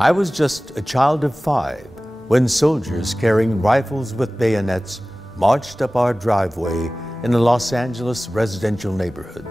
I was just a child of five when soldiers carrying rifles with bayonets marched up our driveway in a Los Angeles residential neighborhood.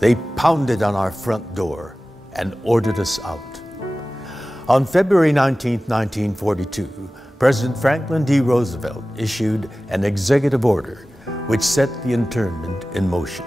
They pounded on our front door and ordered us out. On February 19, 1942, President Franklin D. Roosevelt issued an executive order which set the internment in motion.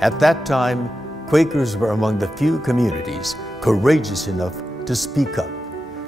At that time, Quakers were among the few communities courageous enough to speak up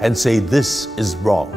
and say this is wrong.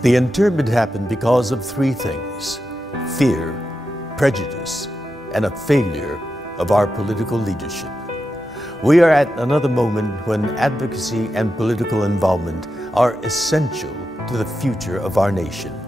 The internment happened because of three things fear, prejudice, and a failure of our political leadership. We are at another moment when advocacy and political involvement are essential to the future of our nation.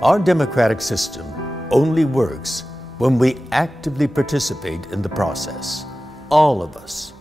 Our democratic system only works when we actively participate in the process. All of us.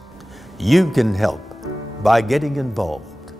You can help by getting involved.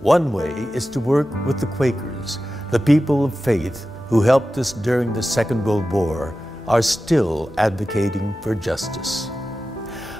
One way is to work with the Quakers, the people of faith who helped us during the Second World War, are still advocating for justice.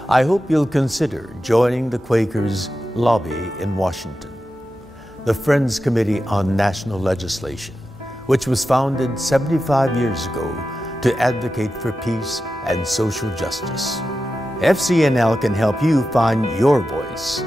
I hope you'll consider joining the Quakers' lobby in Washington, the Friends Committee on National Legislation, which was founded 75 years ago to advocate for peace and social justice. FCNL can help you find your voice.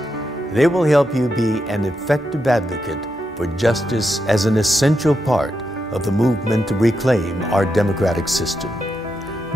They will help you be an effective advocate for justice as an essential part of the movement to reclaim our democratic system.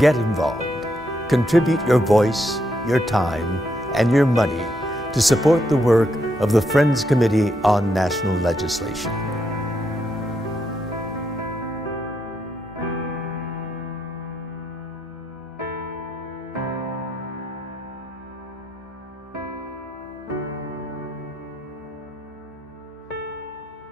Get involved. Contribute your voice, your time, and your money to support the work of the Friends Committee on National Legislation.